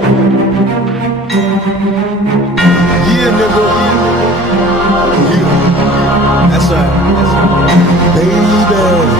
Yeah, nigga. Yeah. That's right. That's right. Baby.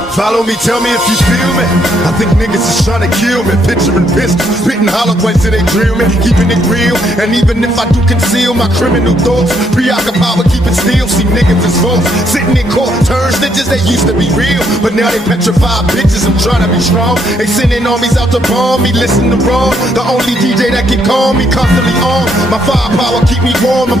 Follow me, tell me if you feel me. I think niggas is trying to kill me. Picturing pistols, spitting hollow points till they drill me. Keeping it real, and even if I do conceal my criminal thoughts, preoccupied with keeping still. See niggas as folks sitting in court, turn snitches. that used to be real, but now they petrified bitches. I'm trying to be strong. They sending armies out to bomb me. Listen to wrong. The only DJ that can calm me, constantly on. My firepower keep me warm. I'm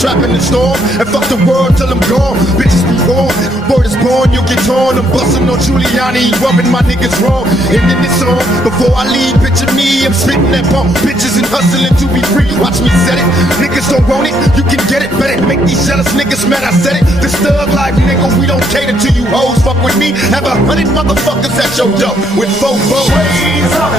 trapping the storm, and fuck the world till I'm gone. Bitches be warm. Word is born, you'll get torn. I'm busting on Giuliani, rubbing my niggas wrong. And in this song, before I leave, picture me, I'm spitting that bump. Bitches and hustling to be free. Watch me set it. Niggas don't want it, you can get it. Bet it. Make these jealous niggas mad, I said it. This thug life, nigga, we don't cater to you hoes. Fuck with me, have a hundred motherfuckers at your door with four foes. Raise up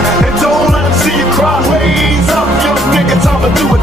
and don't let them see you cry. Raise up, young nigga, time to do a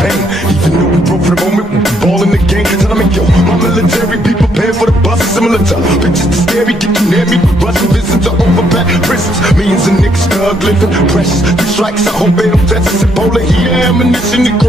pain. Even though we broke for the moment, we ball in the game. Tell me, yo, my military be prepared for the bus, similar to bitches to scary, get you near me. We busting visits to overpack prisons. Millions of niggas thug living precious. These strikes, I hope they don't test us. Ebola, heat, ammunition, and.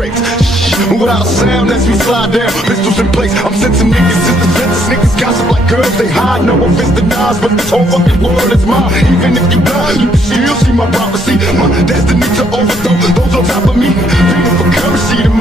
Shh, without sound as we slide down, pistols in place. I'm sensing niggas in the. Niggas gossip like girls, they hide. No offense Nas, but this whole fucking world is mine. Even if you die, you can still see my prophecy. My destiny to overthrow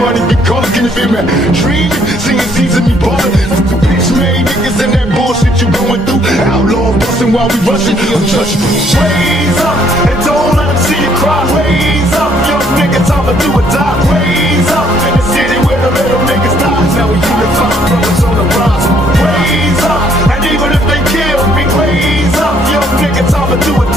money be calling, can you feel me? Dreaming, seeing scenes me ballin'. Bitch made niggas in that bullshit you going through. Outlaw bustin' while we rushing, untouchable. Raise up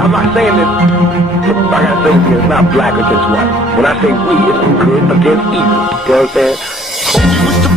I'm not saying that, like I say, it's not black against white. When I say we, it's good against evil. You know what I'm saying?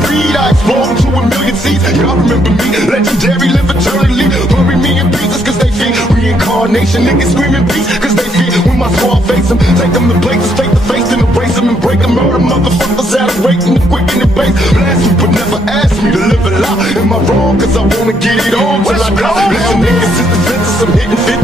Breed, I explode into a million seeds. Y'all remember me, legendary, live eternally. Hurry, me in pieces, cause they feed. Reincarnation, niggas screaming peace, cause they feed. When my squad face them, take them to places, take the face, and erase them and break them. Murder motherfuckers out of waiting, quick in the base. Blast me, but never ask me to live a lie. Am I wrong? Cause I wanna get it on till I die. Listen, niggas, it's the fences, I'm hitting 50.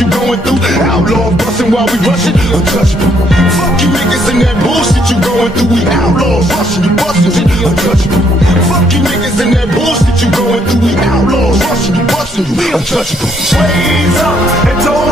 You going through. Outlaw busting while we rushing, untouchable. Fuck you niggas in that bullshit you going through. We outlaws rushing, you busting shit, untouchable. Fuck you niggas in that bullshit you going through. We outlaws rushing, you busting you, untouchable. Raise up and don't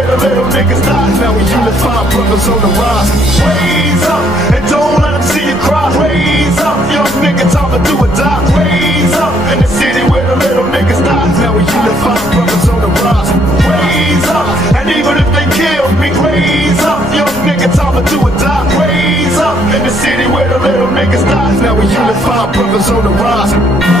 to do a die. Raise up in the city where the little niggas die. Now we unify, brothers on the rise. Raise up, and even if they kill me, raise up, young nigga, time to do a die. Raise up in the city where the little niggas die. Now we unify, brothers on the rise.